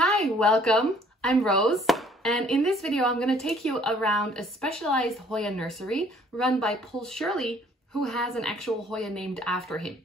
Hi, welcome. I'm Rose, and in this video, I'm going to take you around a specialized Hoya nursery run by Paul Shirley, who has an actual Hoya named after him.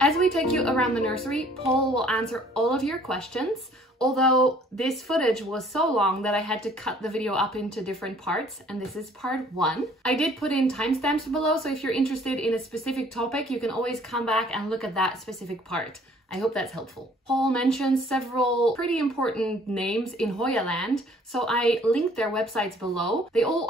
As we take you around the nursery, Paul will answer all of your questions, although this footage was so long that I had to cut the video up into different parts, and this is part one. I did put in timestamps below, so if you're interested in a specific topic, you can always come back and look at that specific part. I hope that's helpful. Paul mentions several pretty important names in Hoya land, so I linked their websites below. They all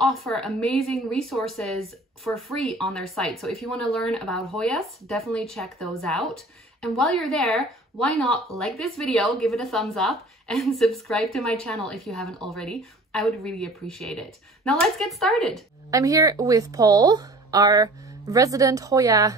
offer amazing resources for free on their site. So if you want to learn about Hoyas, definitely check those out. And while you're there, why not like this video, give it a thumbs up, and subscribe to my channel if you haven't already. I would really appreciate it. Now let's get started. I'm here with Paul, our resident Hoya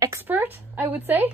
expert, I would say.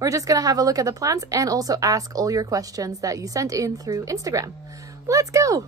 We're just gonna have a look at the plants and also ask all your questions that you sent in through Instagram. Let's go!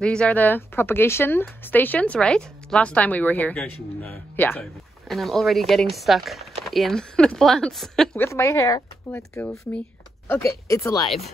These are the propagation stations, right? Last time we were here. Propagation, uh, Yeah. table. And I'm already getting stuck in the plants with my hair. Let go of me. Okay, it's alive.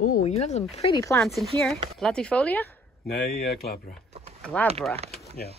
Oh, you have some pretty plants in here. Latifolia? Nay, uh, glabra. Glabra. Yeah.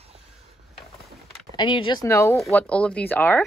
And you just know what all of these are?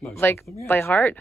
Most like them, by heart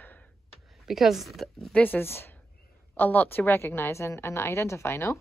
because th- this is a lot to recognize and, and identify no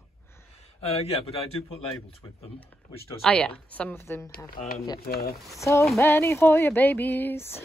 Uh, yeah, but I do put labels with them, which does. ah yeah some of them have And yeah. uh, so many hoya babies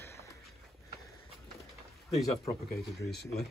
these I've propagated recently.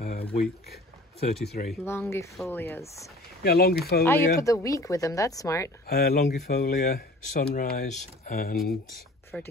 Uh, week 33. longifolias Yeah, longifolia. ah you put the week with them that's smart uh, longifolia, sunrise, and.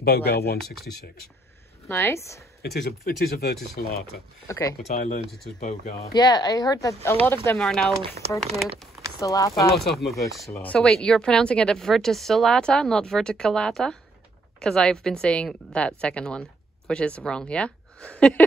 Bogal 166. Nice It is a it is a verticillata, okay but I learned it as Bogar. yeah i heard that a lot of them are now A verticillata lot of them are verticillata. so wait you're pronouncing it a verticillata not verticillata because i've been saying that second one which is wrong yeah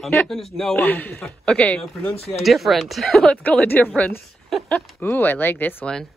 I'm not going to. No, I, okay no pronunciation. different. Let's call it different. Ooh, I like this one.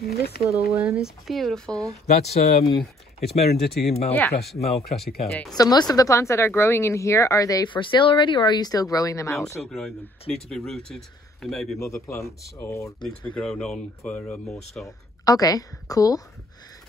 This little one is beautiful. That's um, it's Merenditi malcras- malcrassicale. So most of the plants that are growing in here, are they for sale already or are you still growing them No, I'm out? still growing them. Need to be rooted. They may be mother plants or need to be grown on for uh, more stock. Okay, cool.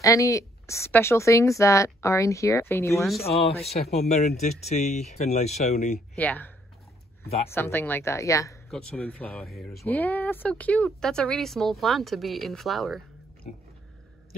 Any special things that are in here? Veiny These ones? are Like- Sepal Merenditi Finlaysoni. yeah, That something like that. Yeah. Got some in flower here as well. Yeah, so cute. That's a really small plant to be in flower.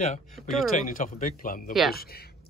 Yeah, but you've Adorable. taken it off a big plant that Yeah. was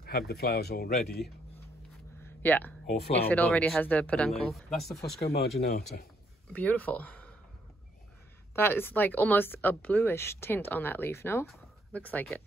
had the flowers already Yeah, or flower. if it already has the they- peduncle. That's the Fusco marginata. Beautiful. That is like almost a bluish tint on that leaf, no? Looks like it.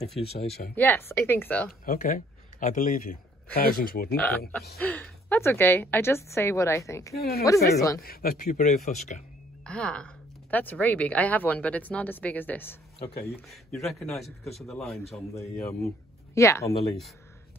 If you say so. Yes, I think so. Okay, I believe you. Thousands wouldn't. That's okay. I just say what I think. No, no, no, what is this enough. one? That's purpureofusca. Ah, that's very big. I have one, but it's not as big as this. Okay, you, you recognise it because of the lines on the um, Yeah, on the leaf.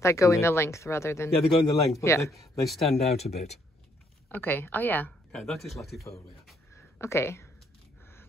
that go in they- the length rather than. Yeah, they go in the length, but Yeah. they, they stand out a bit. Okay. Oh yeah. Okay, that is latifolia. Okay.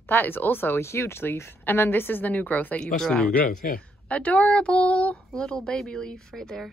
That is also a huge leaf, and then this is the new growth that you That's the new out. growth, yeah. Adorable little baby leaf right there,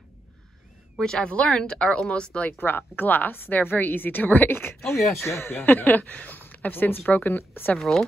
which I've learned are almost like glass. They're very easy to break. Oh yes, yeah, yeah, yeah. I've since broken several.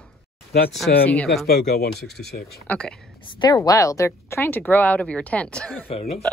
That's um, that's wrong. Bogar 166. Okay. They're wild. They're trying to grow out of your tent. Yeah, fair enough.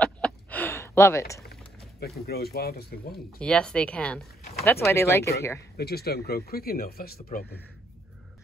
Love it. they can grow as wild as they want. Yes, they can. That's why they like don't it here. They just don't grow quick enough. That's the problem.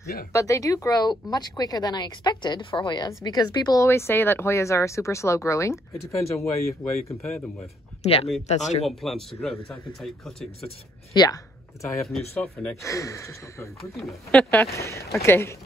Yeah. But they do grow much quicker than I expected for Hoyas because people always say that Hoyas are super slow growing. It depends on where you where you compare them with. Yeah, I mean, that's I true. want plants to grow that I can take cuttings that Yeah. I have new stock for next year. It's just not going quick enough. Okay.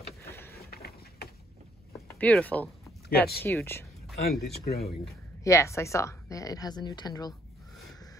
Beautiful. That's huge. and it's growing. Yes, I saw. Yeah, it has a new tendril.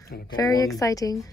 And I've got Very one- exciting.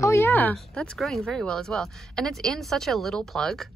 Oh yeah, yes. that's growing very well as well. And it's in such a little plug.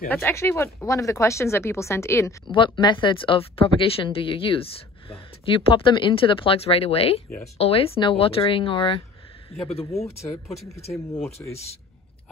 Yes. That's actually what one of the questions that people sent in. What methods of propagation do you use? that. Do you pop them into the plugs right away? Yes. Always? No Always. watering or Yeah, but the water, putting it in water is,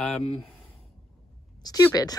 um, stupid?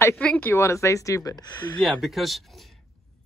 I think you want to say stupid. yeah, because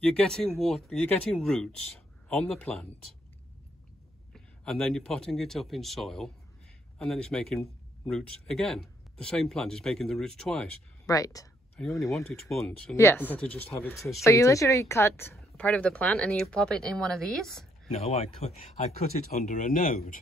you're getting water, you're getting roots on the plant, and then you're potting it up in soil, and then it's making roots again. The same plant is making the roots twice. Right. And you only want it once, and Yes. you better just have it uh, So you literally cut part of the plant and you pop it in one of these? No, I cut, I cut it under a node,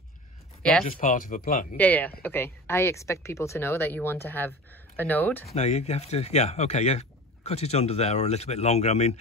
Yes. not just part of a plant. Yeah, yeah. Okay. I expect people to know that you want to have a node. No, you have to, yeah, okay, yeah. Cut it under there or a little bit longer. I mean,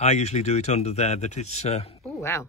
I usually do it under there that it's, uh, Oh, wow.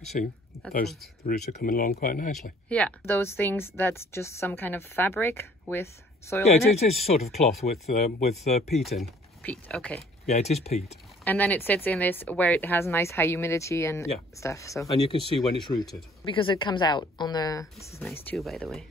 you see, That's those roots are coming along quite nicely. Yeah. Those things, that's just some kind of fabric with soil Yeah, in it, it? it is sort of cloth with, uh, with uh, peat in. Peat. Okay. Yeah, it is peat. And then it sits in this where it has nice high humidity and Yeah. stuff. So And you can see when it's rooted. because it comes out on the this is nice too by the way.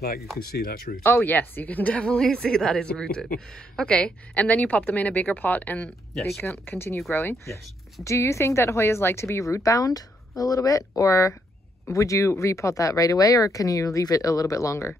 Like you can see that's rooted. Oh yes, you can definitely see that is rooted. okay. And then you pop them in a bigger pot and they can continue growing. Yes. Do you think that Hoyas like to be root bound a little bit or would you repot that right away or can you leave it a little bit longer?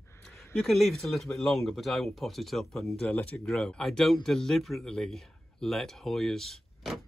You can leave it a little bit longer, but I will pot it up and uh, let it grow. I don't deliberately let Hoyas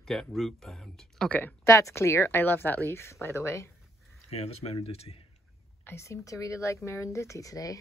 get root bound. Okay. That's clear. I love that leaf, by the way. Yeah, that's Merenditi. I seem to really like Merenditi today.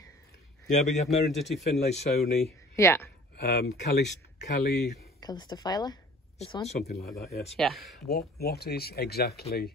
Yeah, but you have Merenditi, Finlay, Sony, Yeah. um, Cali, Cali, Callistophylla? This one? something like that. Yes. Yeah. What What is exactly?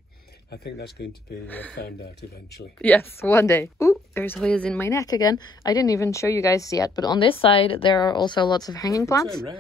I think that's going to be uh, found out eventually. Yes, one day. Ooh, there's Hoyas in my neck again. I didn't even show you guys yet, but on this side there are also lots of hanging plants and. Uh,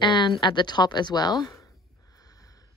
and at the top as well.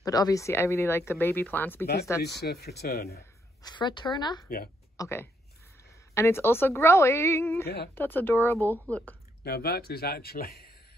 But obviously I really like the baby plants because that that's is uh, Fraterna. Fraterna. Yeah. Okay. And it's also growing. Yeah. That's adorable. Look. Now that is actually,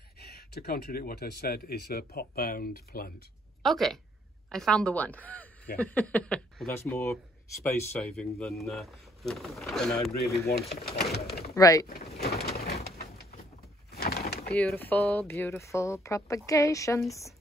to contradict what I said, is a pot bound plant. Okay. I found the one. Yeah. well, that's more space saving than uh, than, I really wanted. Right. Beautiful, beautiful propagations.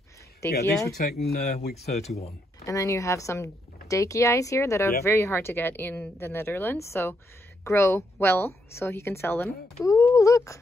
Yeah, these were taken uh, week 31. And then you have some eyes here that are Yep. very hard to get in the Netherlands. So grow well so he can sell them. Ooh, look.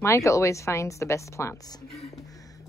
Mike always finds the best plants.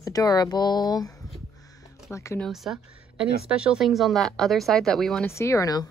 Adorable. Lacunosa. Any Yeah. special things on that other side that we want to see or no?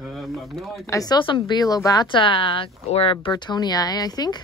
Um, I've no idea. I saw some Bilobata or Bertonii, I think.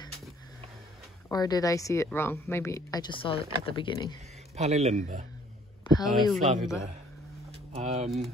Or did I see it wrong? Maybe I just saw it at the beginning. Pallilimba. Uh, Pallilimba. Flavida. Um,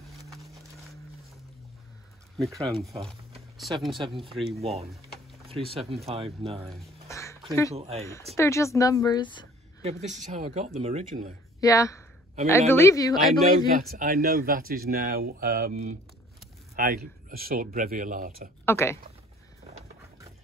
Micrantha. 7731. 3759. Crinkle 8. They're just numbers. Yeah, but this is how I got them originally. Yeah. I mean, I know- believe you, I know believe you. that. I know that is now um, I a sort breviolata. Okay.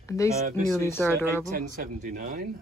And these Uh, new leaves are uh, adorable. 1079,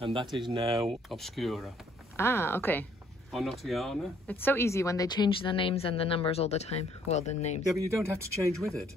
and that is now obscura. Ah, okay. Arnottiana. It's so easy when they change the names and the numbers all the time. Well, the names. Yeah, but you don't have to change with it.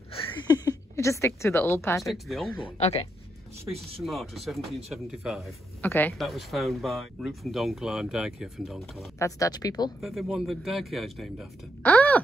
You just stick to the old pattern. Stick to the old one. Okay. Species Sumatra, 1775. Okay. That was found by Ruurd van Donkelaar and Deyke van Donkelaar. That's Dutch people. They're the one that deykeae is named after. Ah!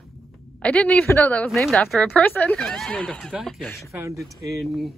I didn't even know that was named after a person. Yeah, that's named after Deyke. She found it in,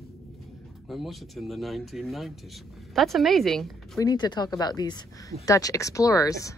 when was it? In the 1990s. That's amazing. We need to talk about these Dutch explorers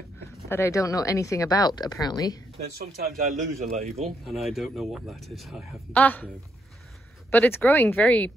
that I don't know anything about, apparently. Then sometimes I lose a label and I don't know what that is. I haven't Ah. But it's growing very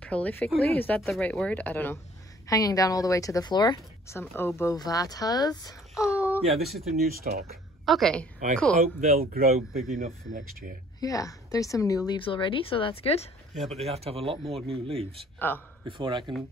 prolifically. Oh, yeah. Is that the right word? I don't know. Hanging down all the way to the floor. Some obovatas. Oh, Yeah, this is the new stock. okay. I cool. hope they'll grow big enough for next year. Yeah, there's some new leaves already, so that's good. Yeah, but they have to have a lot more new leaves Oh, before I can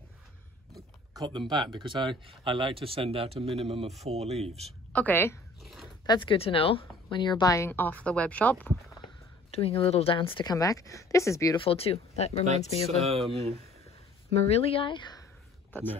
cut them back because I, I like to send out a minimum of four leaves. okay. That's good to know when you're buying off the web shop. Doing a little dance to come back. This is beautiful too. That reminds me of a um, Merrillii. That's no.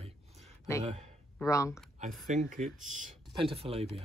Nay. Uh, wrong. I think it's Pentaphlebia.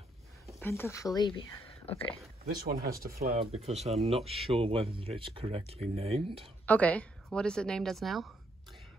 Pentaphlebia. Okay. This one has to flower because I'm not sure whether it's correctly named. Okay. What is it named as now?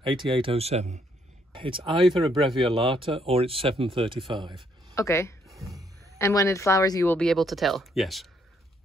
8807. It's either a breviolata or it's 735. Okay. And when it flowers, you will be able to tell. Yes.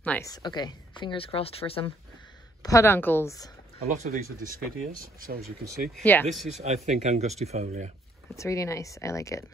Nice. Okay. Fingers crossed for some peduncles. A lot of these are Dischidias, so as you can see. Yeah. This is, I think, Angustifolia. That's really nice. I like it.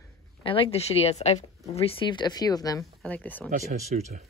I like the Shidias. I've received a few of them. I like this one That's too. Hirsuta.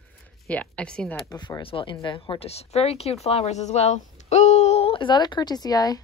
Yeah, I've seen that before as well in the hortus. Very cute flowers as well. Ooh, Is that a eye?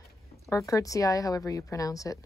Or curtisii however you pronounce it.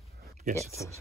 Yes, Yes. it is.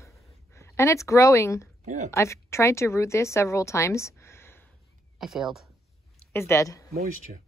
And it's growing. Yeah, I've tried to root this several times. I failed. It's dead. moisture,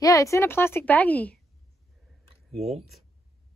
Yeah, it's in a plastic baggie. Warmth.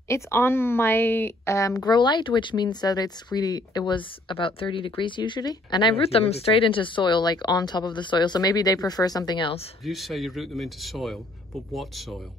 It's on my um, grow light, which means that it's really, it was about 30 degrees usually. And I root them straight into soil, like on top of the soil. So maybe they prefer something else. You say you root them into soil, but what soil?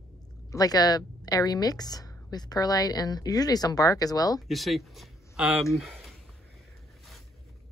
Like a airy mix with perlite and usually some bark as well. You see, um,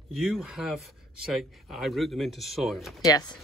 you have, say, I root them into soil. Yes.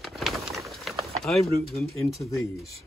I root them into these,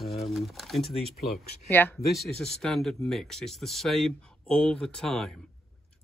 um, into these plugs. Yeah. This is a standard mix. It's the same all the time.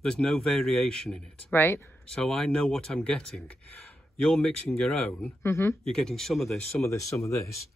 There's no variation in it. Right? So I know what I'm getting. You're mixing your own. Mm-hmm. You're getting some of this, some of this, some of this.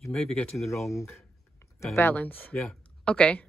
You may be getting the wrong um, Balance. Yeah. Okay.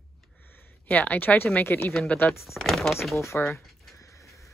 Yeah, I try to make it even, but that's impossible for.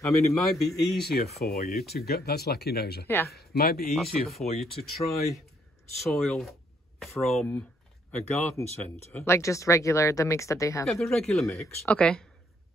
I mean, it might be easier for you to go. That's lucky, Lacunosa. Yeah. might be easier for you to try soil from a garden centre. Like just regular, the mix that they have. Yeah, the regular mix. Okay.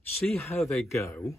See how they go.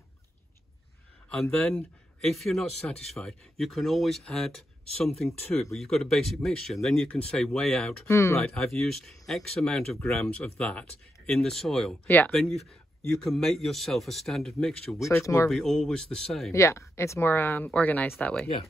And then, if you're not satisfied, you can always add something to it. But you've got a basic mixture. And then you can say, weigh out, Hmm. right, I've used X amount of grams of that in the soil. Yeah. Then you you can make yourself a standard mixture, which it's will more- be always the same. Yeah, it's more um, organized that way. Yeah.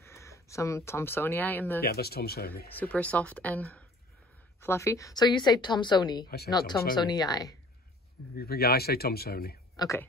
Some Thomsonia in the Yeah, that's Thomsoni. super soft and fluffy. So you say Thomsoni, I say not Thomsoni. Thomsonii. Yeah, I say Thomsoni. Okay.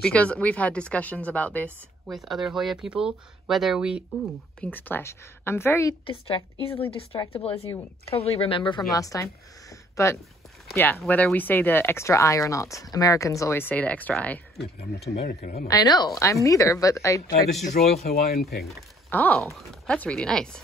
Because we've had discussions about this with other Hoya people, whether we ooh pink splash. I'm very distract, easily distractible, as you probably remember from last time. But yeah, whether we say the extra I or not, Americans always say the extra I. Yeah, but I'm not American, am I? I know I'm neither, but I. Uh, this is Royal Hawaiian Pink. Oh, that's really nice.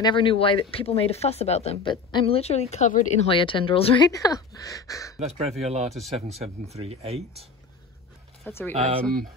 I never knew why th- people made a fuss about them, but I'm literally covered in Hoya tendrils right now. That's Breviolata 7738. That's a really nice. Um,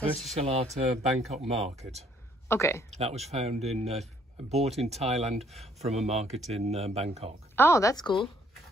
Verticillata Bangkok Market. Okay. That was found in, uh, bought in Thailand from a market in uh, Bangkok. Oh, that's cool.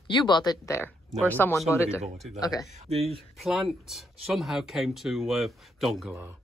You bought it there, or someone bought it bought it there. Okay. The plant somehow came to uh, Donkelaar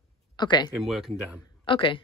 Okay. in Werkendam, Okay.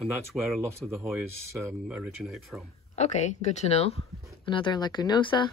And that's where a lot of the Hoyas um, originate from. Okay. Good to know. Another lacunosa.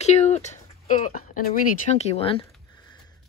Cute. Ugh, and a really chunky one.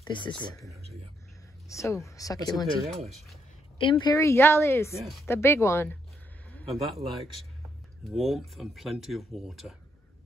This That's is yeah. so That's succulent. Imperialis. Imperialis. Yeah. The big one. And that likes warmth and plenty of water,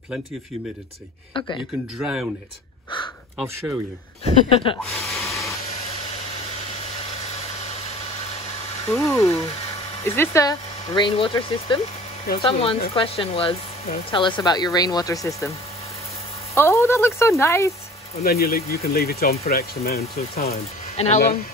plenty of humidity. Okay. You can drown it. I'll show you. Ooh. Is this a rainwater system? Someone's question was, tell us about your rainwater system. Oh, that looks so nice. And then you, you can leave it on for X amount of time. And how then- long?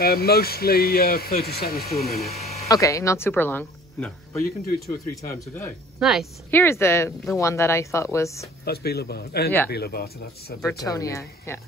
Uh, mostly uh, 30 seconds to a minute. Okay, not super long. No, but you can do it two or three times a day. Nice. Here is the the one that I thought was That's Bilobata. And Yeah. Bilobata, that's uh, Bertonia. Yeah.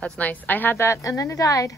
That's nice. I had that and then it died.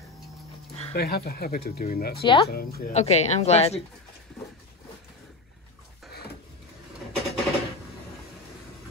They have a habit of doing that Yeah? sometimes. Yeah. Okay, I'm glad. Especially-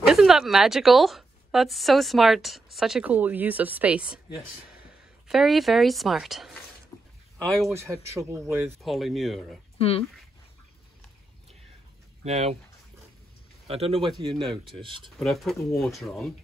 Isn't that magical? That's so smart. Such a cool use of space. Yes. Very, very smart. I always had trouble with polyneura. Hmm. Now, I don't know whether you noticed, but I put the water on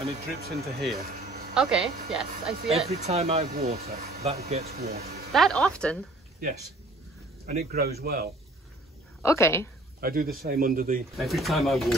and it drips into here. Okay, yes, I see it. Every time I water, that gets water. That often? Yes. And it grows well. Okay. I do the same under the. Every time I water,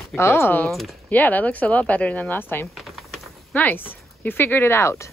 it gets Oh, watered. yeah, that looks a lot better than last time. Nice. You figured it out.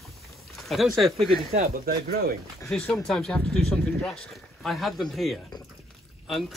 I don't say I figured it out, but they're growing. See, sometimes you have to do something drastic. I had them here, and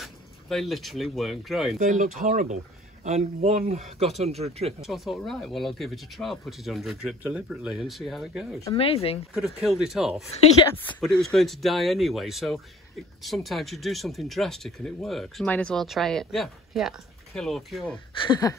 they literally weren't growing. They looked horrible. And one got under a drip. So I thought, right, well, I'll give it a try. I'll put it under a drip deliberately and see how it goes. Amazing. Could have killed it off, yes. but it was going to die anyway. So it, sometimes you do something drastic and it works. Might as well try it. Yeah, Yeah. kill or cure.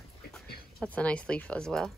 That's a nice leaf as well.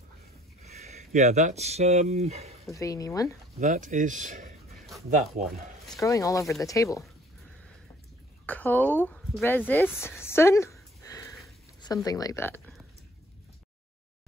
Yeah, that's um, The veiny one. that is that one. It's growing all over the table. Co Resist Something like that.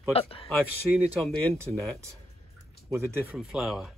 But Uh. I've seen it on the internet with a different flower.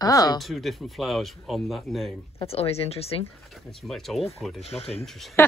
I've Oh, seen two different flowers on that name. that's always interesting. It's, it's awkward, it's not interesting.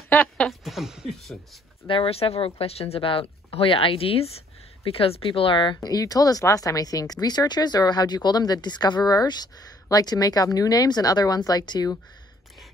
Damn nuisance. There were several questions about Hoya IDs because people are, you told us last time, I think, researchers or how do you call them, the discoverers like to make up new names and other ones like to,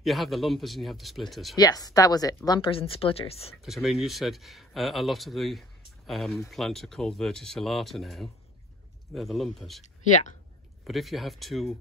You have the lumpers and you have the splitters. yes, that was it, lumpers and splitters. Because I mean, you said uh, a lot of the um, plants are called verticillata now. They're the lumpers. Yeah. But if you have two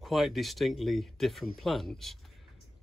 quite distinctly different plants,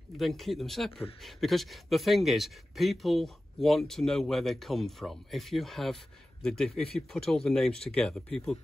then keep them separate. Because the thing is, people want to know where they come from. If you have the if you put all the names together, people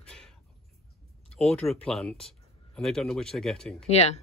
order a plant and they don't know which they're getting. Yeah.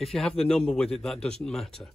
If you have the number with it, that doesn't matter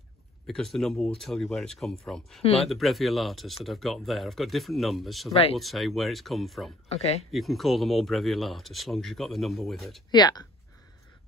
because the number will tell you where it's come from. Hmm. Like the breviolatus that I've got there, I've got different numbers, so that Right. will say where it's come from. Okay. You can call them all breviolatus as long as you've got the number with it. Yeah.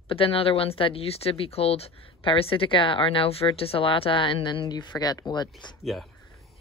But then other ones that used to be called parasitica are now verticillata and then you forget what. Yeah.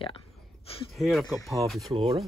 Yeah. Here I've got parviflora,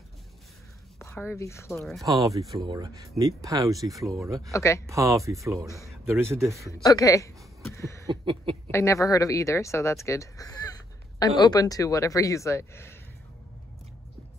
Parviflora. parviflora, neat pauciflora, Okay. parviflora. There is a difference. Okay. I never heard of either, so that's good. I'm Oh. open to whatever you say.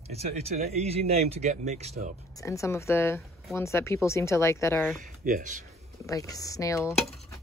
It's, a, it's an easy name to get mixed up. And some of the ones that people seem to like that are Yes. like snail,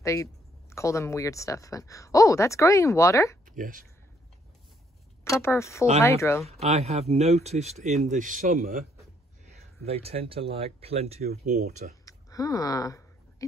they call them weird stuff. But oh, that's growing in water. Yes. Proper full I have- hydro. I have noticed in the summer they tend to like plenty of water. Huh.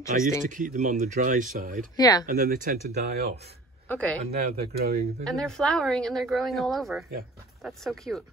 I used to keep them on the dry side Yeah. and then they tend to die off. Okay. And now they're growing. And they're flowering and they're growing all over. Yeah. That's so cute.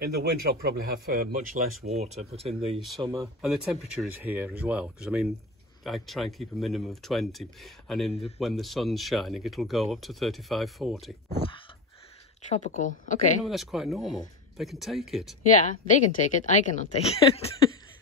In the winter, I'll probably have uh, much less water, but in the summer, and the temperature is here as well, because I mean, I try and keep a minimum of 20, and in the, when the sun's shining, it'll go up to 35, 40. Tropical. Okay. You know, that's quite normal. They can take it. Yeah, they can take it. I cannot take it.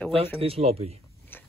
Away That from is lobby.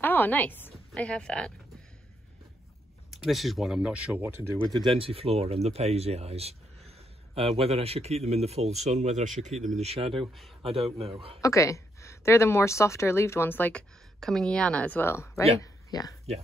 Oh, nice. I have that. This is one I'm not sure what to do with the densiflora and the paisies. Uh, whether I should keep them in the full sun, whether I should keep them in the shadow, I don't know. Okay. They're the more softer leaved ones, like Cumingiana as well, right? Yeah. Yeah. Yeah.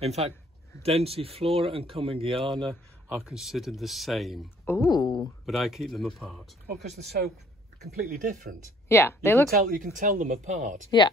In fact, densiflora and Cumingiana are considered the same, Ooh. but I keep them apart. Well, because they're so completely different. Yeah, You they can look. tell you can tell them apart, Yeah.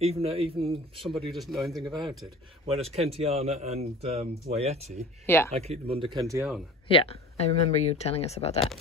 Even uh, even somebody who doesn't know anything about it. Whereas Kentiana and um, Wayeti, Yeah. I keep them under Kentiana. Yeah. I remember you telling us about that.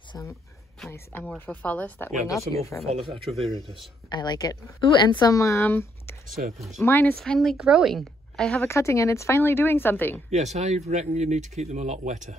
Some nice Amorphophallus that Yeah, we're not here for. but Morphophallus atroviridis. I like it. Ooh, and some. Um, Serpens. mine is finally growing. I have a cutting and it's finally doing something. Yes, I reckon you need to keep them a lot wetter.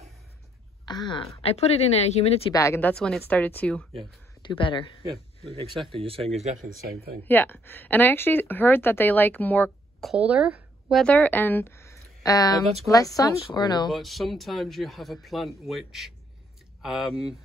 Ah, I put it in a humidity bag and that's when it started to Yeah, do better. yeah, exactly. You're saying exactly the same thing. Yeah, and I actually heard that they like more colder weather and Uh, um, that's quite less sun, possible, or no? But sometimes you have a plant which, um,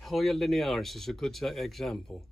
Hoya linearis is a good e- example.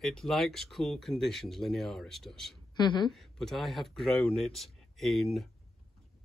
It likes cool conditions, linearis does. Mm-hmm. But I have grown it in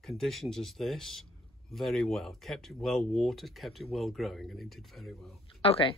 conditions as this very well. Kept it well watered, kept it well growing, and it did very well. Okay,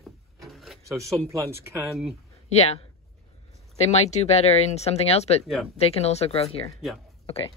So some plants can, yeah, they might do better in something else, but Yeah. they can also grow here. yeah. Okay,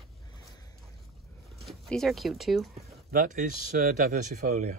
these are cute too. That is uh, diversifolia,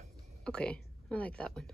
Okay, I like that one.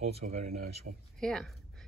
also a very nice one. Yeah,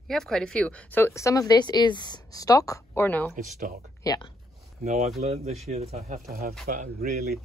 you have quite a few. So some of this is stock or no? It's stock. Yeah. No, I've learned this year that I have to have uh, really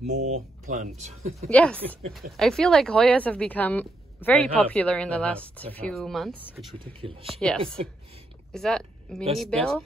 more plants. Yes, I feel like Hoyas have become very They have, popular in the have, last few months. it's ridiculous. Yes. Is that mini That's- that's- bell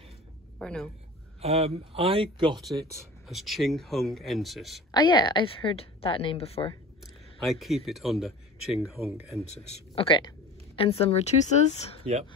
or no? Um, I got it as Ching Hung ensis. Oh yeah, I've heard that name before. I keep it under Ching Hung ensis. Okay. And some retusas Yep.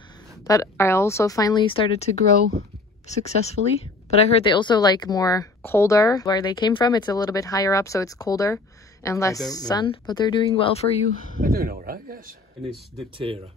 that I also finally started to grow successfully. But I heard they also like more colder where they came from. It's a little bit higher up, so it's colder and less sun. But they're doing well for you. They're doing all right, yes. And it's Diptera.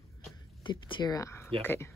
Diptera. Yeah. Okay.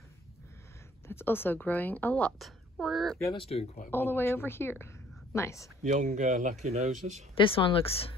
That's also growing a lot. Yeah, that's doing quite well. all the way actually. over here. Nice. Young uh, noses. This one looks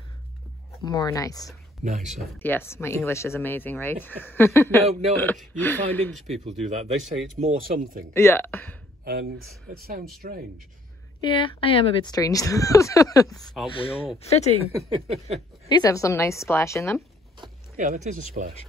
more nice? Nicer. Yes, my English is amazing, right? no, no, you find English people do that. They say it's more something, yeah. and it sounds strange. Yeah, I am a bit strange. Aren't we all? Fitting. These have some nice splash in them. Yeah, that is a splash.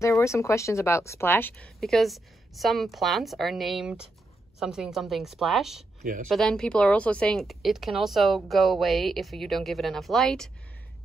There were some questions about splash because some plants are named something something splash, Yes. but then people are also saying it can also go away if you don't give it enough light.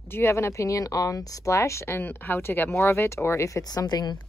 Do you have an opinion on splash and how to get more of it, or if it's something?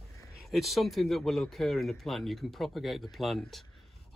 It's something that will occur in a plant. You can propagate the plant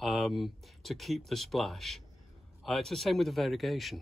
um, to keep the splash. Uh, it's the same with the variegation.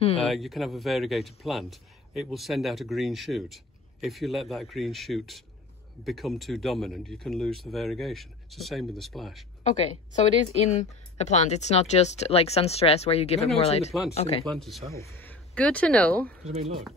Uh, you can have a variegated plant. It will send out a green shoot. If you let that green shoot become too dominant, you can lose the variegation. It's the same with the splash. Okay, so it is in the plant. It's not just like sun stress where you give No, it no, more it's light. in the plant. It's in the plant itself. good to know. I mean, look,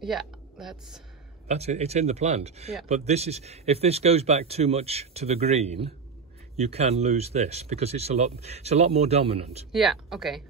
Yeah, that's that's it. It's in the plant. Yeah. But this is if this goes back too much to the green, you can lose this because it's a lot. It's a lot more dominant. yeah okay.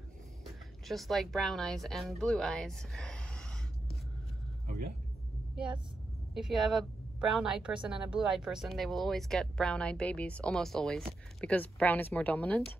Just like brown eyes and blue eyes. Oh yeah. Yes. If you have a brown eyed person and a blue eyed person, they will always get brown eyed babies, almost always, because brown is more dominant.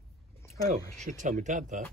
Oh, I should tell my dad that.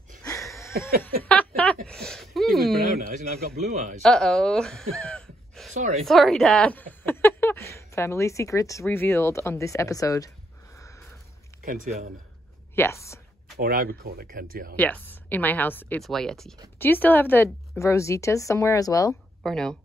he was brown eyes and I've got blue eyes. Uh oh. Sorry. Sorry, Dad. Family secrets revealed on this episode. Kentiana. Yes. Or I would call it Kentiana. Yes. In my house, it's Wayeti. Do you still have the Rositas somewhere as well? Or no?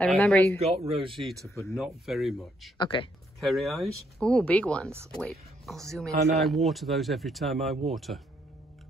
I remember I have you. got Rosita, but not very much. Okay. Kerry eyes. Ooh, big ones. Wait, I'll zoom in. And for I that. water those every time I water.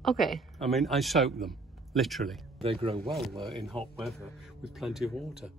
Okay. I mean, I soak them, literally. They grow well uh, in hot weather with plenty of water.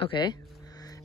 Okay.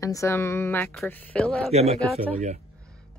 And some macrophylla. Yeah, variegata? macrophylla, yeah.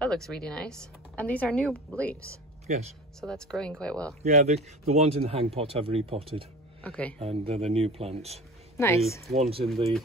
That looks really nice. And these are new leaves, Yes. so that's growing quite well. Yeah, the, the ones in the hang pots I've repotted, Okay. and they're the new plants. Nice. The ones in the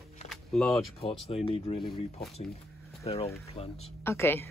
large pots, they need really repotting. They're old plants. Okay.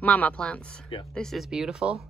Mama plants. Yeah. This is beautiful.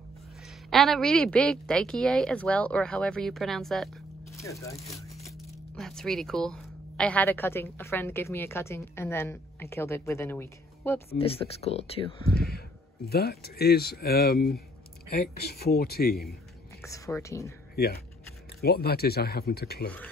And a really big deykeae as well, or however you pronounce that. Yeah, you. That's really cool. I had a cutting. A friend gave me a cutting, and then I killed it within a week. Whoops. This mm. looks cool too. That is um, X14. X14. Yeah. What that is, I haven't a clue.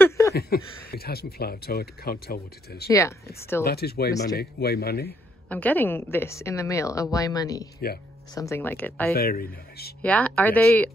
it hasn't flowered, so I can't tell what it is. Yeah, it's still. That is waymaniae. Way money. I'm getting this in the mail, a waymaniae, Yeah. something like it. I Very nice. yeah. Are Yes. they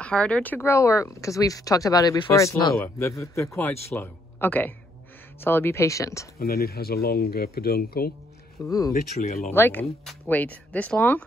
harder to grow, or because we've talked about it before? They're it's not. slower. They're, they're quite slow. Okay, so I'll be patient. And then it has a longer peduncle, Ooh. literally a long Like- one, Wait, this long?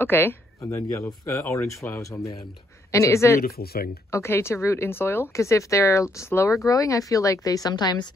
Okay. and then yellow, uh, orange flowers on the end. And It's is a it beautiful thing? okay to root in soil? Because if they're slower growing, I feel like they sometimes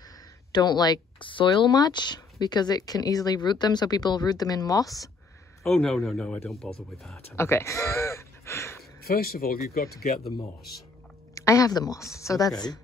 don't like soil much because it can easily root them. So people root them in moss. Oh no, no, no! I don't bother with that. Okay. First of all, you've got to get the moss. I have the moss, so that's Okay.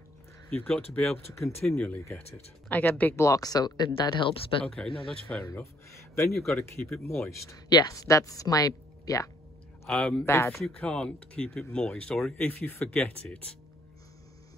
You've got to be able to continually get it. I get big blocks, so that helps. But Okay, no, that's fair enough. Then you've got to keep it moist. yes, that's my yeah. Um, Bad. If you can't keep it moist, or if you forget it,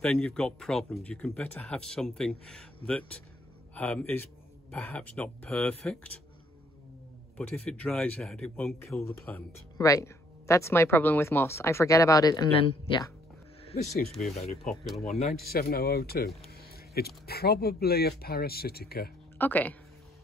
then you've got problems. You can better have something that um, is perhaps not perfect, but if it dries out, it won't kill the plant. Right. That's my problem with moss. I forget about it and then yeah. This seems to be a very popular one, 97002. It's probably a parasitica. Okay.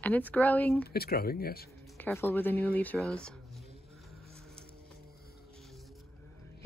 And it's growing. It's growing, yes. Careful with the new leaves, Rose.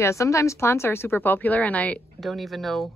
Yeah, sometimes plants are super popular and I don't even know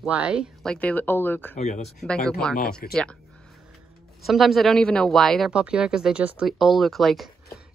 why. Like they all look Oh yeah, that's Bangkok, Bangkok Market. Yeah. Sometimes I don't even know why they're popular because they just all look like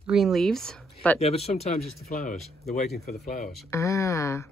green leaves. But Yeah, but sometimes it's the flowers. They're waiting for the flowers. ah,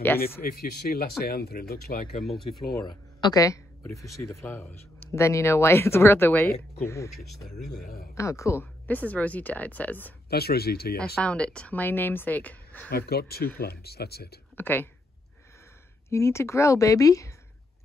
I Yes. mean, if, if you see Lasiantha, it looks like a multiflora. okay. But if you see the flowers, Then you know why it's worth the wait. they're gorgeous. They really are. Oh, cool. This is Rosita, it says. That's Rosita, I found it. My namesake. I've got two plants. That's it. Okay. You need to grow, baby.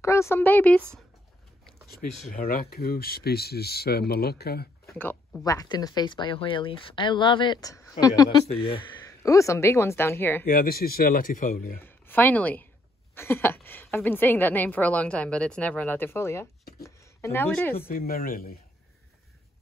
Grow some babies. Species Haraku, species uh, Molucca. I got whacked in the face by a Hoya leaf. I love it. Oh yeah, that's the. Uh, Ooh, some big ones down here. yeah, this is uh, Latifolia. Finally. I've been saying that name for a long time, but it's never a latifolia. And now it is. could be Merrillii.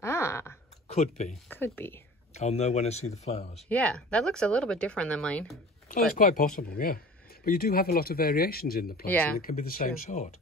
Ah, Could be. could be. I'll know when I see the flowers. Yeah, that looks a little bit different than mine. Oh, it's quite possible, yeah. But you do have a lot of variations in the plants, Yeah, and it can be the same sort.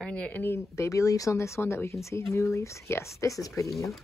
Are there any baby leaves on this one that we can see? New leaves? Yes, this is pretty new.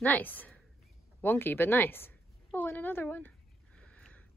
Nice. Wonky, but nice. Oh, and another one.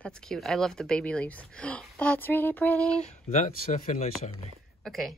That's cute. I love the baby leaves. That's really pretty. That's uh, Finlaysoni. Okay.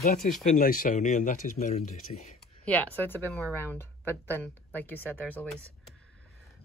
That is Finlaysoni, and that is Merenditi. Yeah, so it's a bit more round. But then, like you said, there's always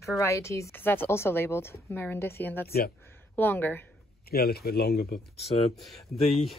varieties. Because that's also labeled Merendithi, and that's Yeah. longer. Yeah, a little bit longer, but uh, the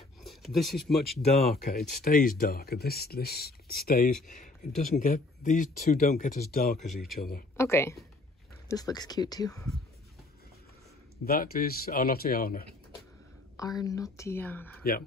this is much darker. It stays darker. This this stays. It doesn't get. These two don't get as dark as each other. Okay. This looks cute too. That is Arnottiana. Arnottiana. Yeah,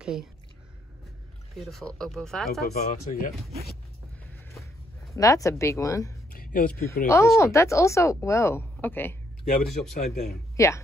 Okay. Beautiful obovatas. Obovata. Yeah, That's a big one. yeah. That's Puparia Oh, that's also whoa. Okay. Yeah, but it's upside down. Yeah.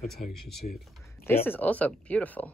That's how you should see it. This Yeah. is also beautiful.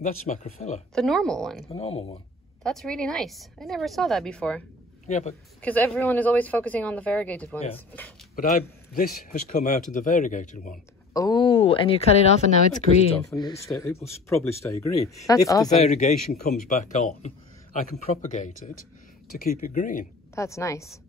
That's Macrophylla, The normal one. the normal one. That's really nice. I never saw that before. Yeah, but Because everyone is always focusing on the variegated ones. Yeah. but I this has come out of the variegated one. Oh, and you cut it off and now it's I cut it green. off and it, stay, it will probably stay green. That's if awesome. the variegation comes back on, I can propagate it to keep it green. That's nice.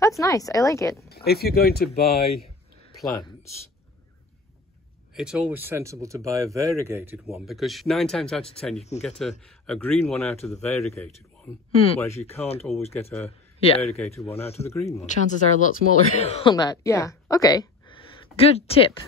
That's nice. I like it. If you're going to buy plants, it's always sensible to buy a variegated one because nine times out of ten you can get a, a green one out of the variegated one, whereas you can't always get a Hmm. Yeah. variegated one out of the green one. Chances are a lot smaller on that. Yeah. Okay. Good tip.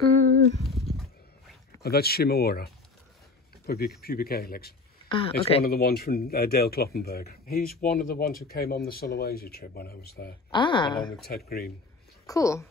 Mm, And that's Shimura, pubic, pubic calyx. ah, It's okay. one of the ones from uh, Dale Kloppenburg. He's one of the ones who came on the Sulawesi trip when I was there, Ah, along with Ted Green. cool.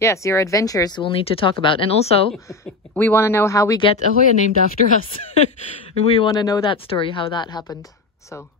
Yes, your adventures we'll need to talk about. And also, we want to know how we get a Hoya named after us. we want to know that story, how that happened. So,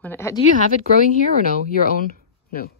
when it, do you have it growing here or no? Your own? No.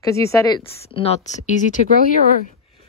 Because you said it's not easy to grow here, or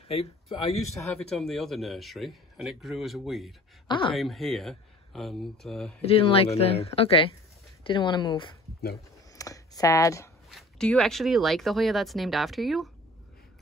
It, I used to have it on the other nursery, and it grew as a weed. Ah. came here, and uh, you didn't like the. know. Okay. Didn't want to move. No, Sad. Do you actually like the Hoya that's named after you?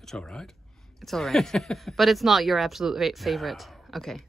it's all right. It's all right. but it's not your absolute fa- favorite. Okay.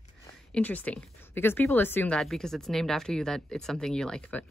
Interesting. Because people assume that because it's named after you that it's something you like, but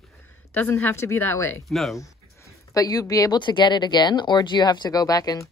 doesn't have to be that way. No, But you'd be able to get it again or do you have to go back and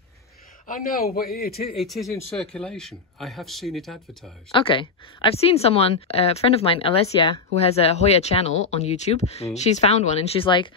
I know, but it, it is in circulation. I have seen it advertised. Okay. I've seen someone, a friend of mine, Alessia, who has a Hoya channel on YouTube. Mm. She's found one and she's like,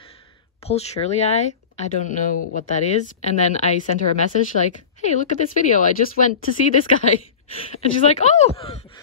Paul Shirley I I don't know what that is. And then I sent her a message like, hey, look at this video. I just went to see this guy. And she's like, oh,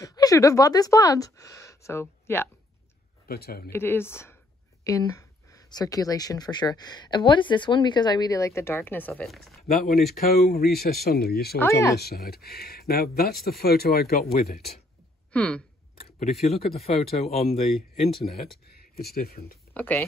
I should have bought this plant. So, yeah, But only. it is in circulation for sure. And what is this one? Because I really like the darkness of it. That one is Co Recess Sunday. You saw it Oh, on yeah. this side. Now, that's the photo I got with it. Hmm. But if you look at the photo on the internet, it's different. Okay.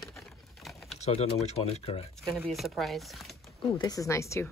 So I don't know which one is correct. It's going to be a surprise. Ooh, this is nice too.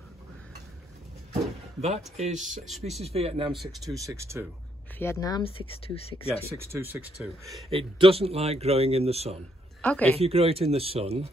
That is species Vietnam 6262. Vietnam 6262. Yeah, 6262. It doesn't like growing in the sun. Okay. If you grow it in the sun,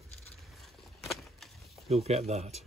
you'll get that.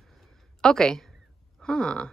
Okay. Huh.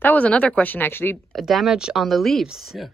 That was another question actually. Damage on the leaves. Yeah.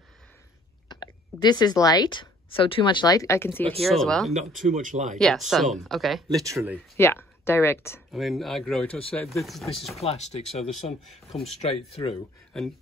This is light, so too much light. I can see it That's here as sun, well. Not too much light. Yeah, sun. sun. Okay. Literally. Yeah, direct. I mean, I grow it. So this, this is plastic, so the sun comes straight through, and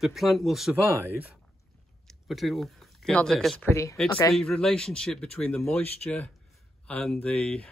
the plant will survive, but it will get Not look as pretty. It's Okay. the relationship between the moisture and the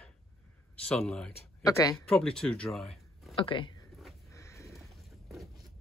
sunlight. It's Okay. Probably too dry. Okay.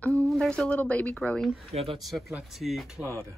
Oh, there's a little baby growing. Yeah, that's a platyclada.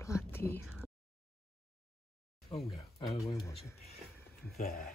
Platy. Oh no, uh, where was it? There.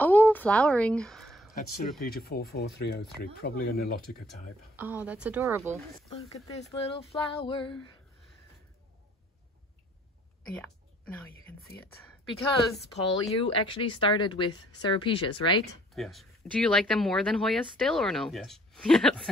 Oh, flowering. That's Ceropegia 44303, probably an elotica type. Oh, that's adorable. Look at this little flower. Yeah, now you can see it. Because, Paul, you actually started with Ceropegias, right? Yes, Do you like them more than Hoyas still or no? yes. Yes.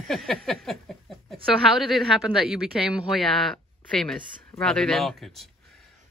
so how did it happen that you became Hoya famous rather Uh, the than markets.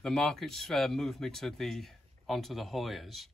The markets uh, moved me to the onto the Hoyas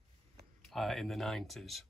uh, in the nineties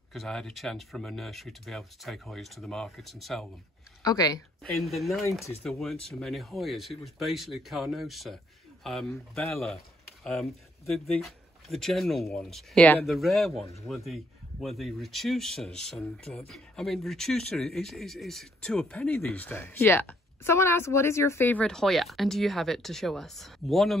because I had a chance from a nursery to be able to take Hoyas to the markets and sell them. Okay. In the nineties, there weren't so many Hoyas. It was basically Carnosa, um, Bella, um, the the the general ones. Yeah. And the rare ones were the were the retusas, and uh, I mean retusa is, is is two a penny these days. Yeah. Someone asked, what is your favorite Hoya? And do you have it to show us? One of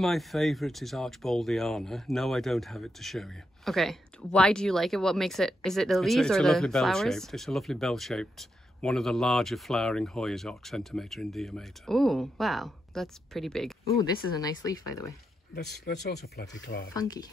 my favourites is Archboldiana. No, I don't have it to show you. Okay. Why do you like it? What makes it? Is it the leaves It's a, it's or a the lovely bell flowers? shaped. It's a lovely bell shaped. One of the larger flowering Hoyas, Oxentimeter and Diameter. Ooh, wow. That's pretty big. Ooh, this is a nice leaf, by the way. That's that's also platyclad. Funky.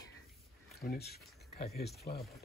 I mean, it's here's the flower bud,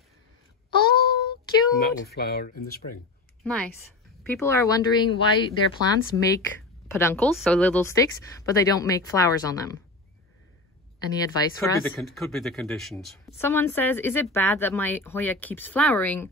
Oh, cute! and that will flower in the spring. Nice. People are wondering why their plants make peduncles, so little sticks, but they don't make flowers on them. Any advice Could for be us? the could be the conditions. Someone says, is it bad that my Hoya keeps flowering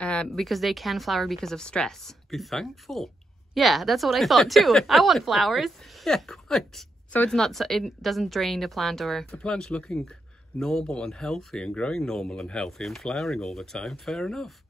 uh, because they can flower because of stress? Be thankful. Yeah, that's what I thought too. I want flowers. Yeah, quite. So it's not, it doesn't drain the plant or, the plant's looking normal and healthy and growing normal and healthy and flowering all the time, fair enough.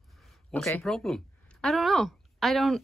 What's Okay. the problem? I don't know. I don't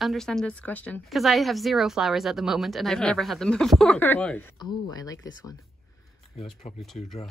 understand this question because I have zero flowers at the moment and I've never had them Oh, before. quite. Oh, I like this one. Yeah, that's probably too dry.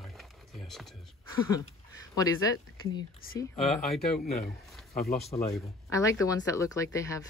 Yes, it is. What is it? Can you see? Uh, I don't know. I've lost the label. I like the ones that look like they have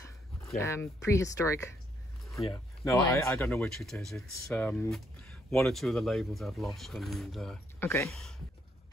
Yeah. um, prehistoric. Yeah. No. I, I don't know which it is. It's um, one or two of the labels I've lost, and uh, Okay.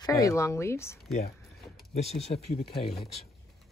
Very Uh, long leaves. yeah. This is a pubicalyx.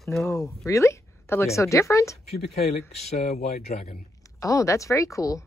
No. Really? That looks Yeah, so pu- different. Pubicalyx uh, white dragon. Oh, that's very cool.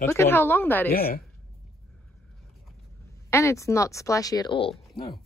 That's Look at one- how long that is. Yeah. And it's not splashy at all. No,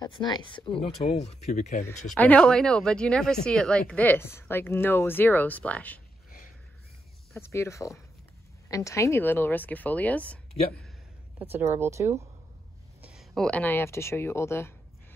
That's nice. Ooh. not all pubicalyx are I know. I know, but you never see it like this. Like no zero splash. That's beautiful. And tiny little ruscifolias. Yep. That's adorable too. Oh, and I have to show you all the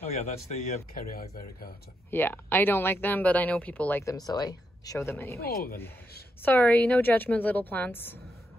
Oh yeah, that's the uh, variegata. Yeah, I don't like them, but I know people like them, so I show them anyway. Oh, they're nice. Sorry, no judgment, little plants.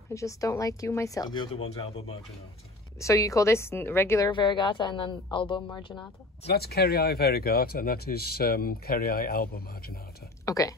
I just don't like you myself. And the other one's Alba marginata. So you call this regular variegata and then alba marginata? So that's Kerrii variegata, and that is um, Kerrii alba marginata. Okay.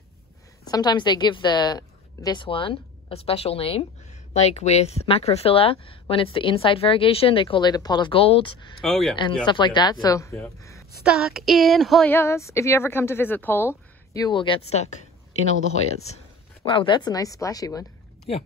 Sometimes they give the this one a special name, like with macrophylla. When it's the inside variegation, they call it a pot of gold. Oh yeah, And yeah, stuff like yeah, that, yeah, so- yeah. Stuck in Hoyas. If you ever come to visit Paul, you will get stuck in all the Hoyas. Wow, that's a nice splashy one. Yeah.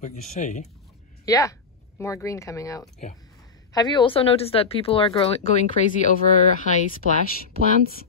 But you see, Yeah, more green coming out. Yeah. Have you also noticed that people are going crazy over high splash plants,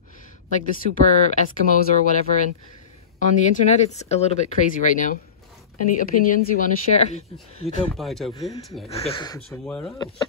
like the super Eskimos or whatever? And on the internet, it's a little bit crazy right now. Any opinions you want to share? you don't buy it over the internet. You get it from somewhere else,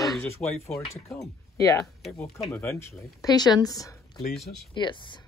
or you just wait for it to come. Yeah, It will come eventually. patience. Gleasers, Yes.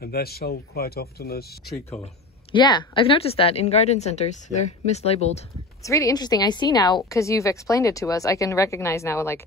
and they're sold quite often as tricolor. Yeah, I've noticed that in garden centers. Yeah. They're mislabeled. It's really interesting. I see now, because you've explained it to us, I can recognize now like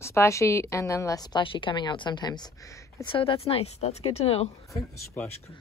splashy and then less splashy coming out sometimes. And so that's nice. That's good to know. I think the splash co-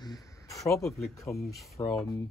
probably comes from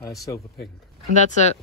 uh, silver pink. And that's a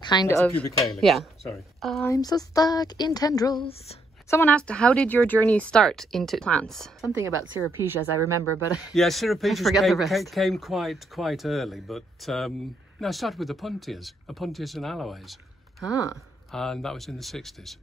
kind That's of. a pubicalyx. yeah. Sorry. I'm so stuck in tendrils. Someone asked, how did your journey start into plants? Something about Ceropegias, I remember, but Yeah, Ceropegias forget the came, rest. came, came quite quite early, but um, no, I started with the Pontias, Pontias and Aloes, huh. and that was in the 60s.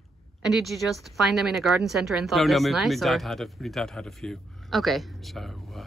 And did you just find them in a garden center and thought No, no, that's my, nice? my or? dad had a my dad had a few, Okay. so uh,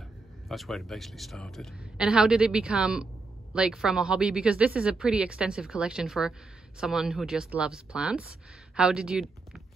that's where it basically started. And how did it become like from a hobby? Because this is a pretty extensive collection for someone who just loves plants. How did you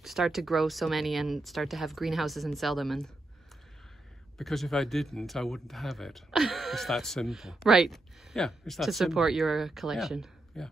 start to grow so many and start to have greenhouses and sell them? And Because if I didn't, I wouldn't have it. it's that simple. right Yeah, it's that to simple. support your collection. yeah.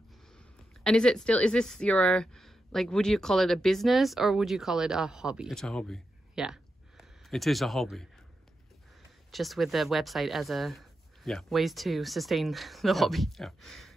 And is it still? Is this your like? Would you call it a business or would you call it a hobby? It's a hobby. Yeah. It is a hobby. Just with the website as a Yeah. ways to sustain the hobby. Yeah.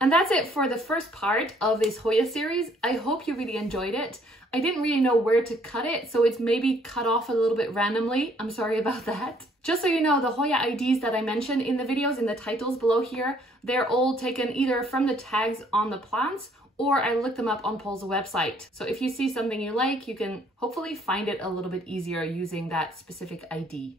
And that's it for the first part of this Hoya series. I hope you really enjoyed it. I didn't really know where to cut it, so it's maybe cut off a little bit randomly. I'm sorry about that. Just so you know, the Hoya IDs that I mentioned in the videos, in the titles below here, they're all taken either from the tags on the plants or I look them up on Paul's website. So if you see something you like, you can hopefully find it a little bit easier using that specific ID.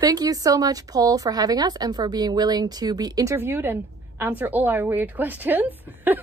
Thank you so much, Paul, for having us and for being willing to be interviewed and answer all our weird questions.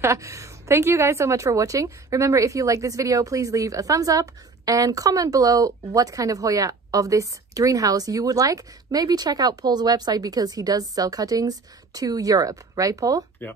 Thank you guys so much for watching. Remember, if you like this video, please leave a thumbs up and comment below what kind of Hoya of this greenhouse you would like. Maybe check out Paul's website because he does sell cuttings to Europe, right, Paul? Yeah.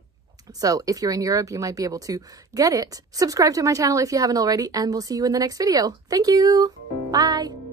So if you're in Europe, you might be able to get it. Subscribe to my channel if you haven't already, and we'll see you in the next video. Thank you. Bye.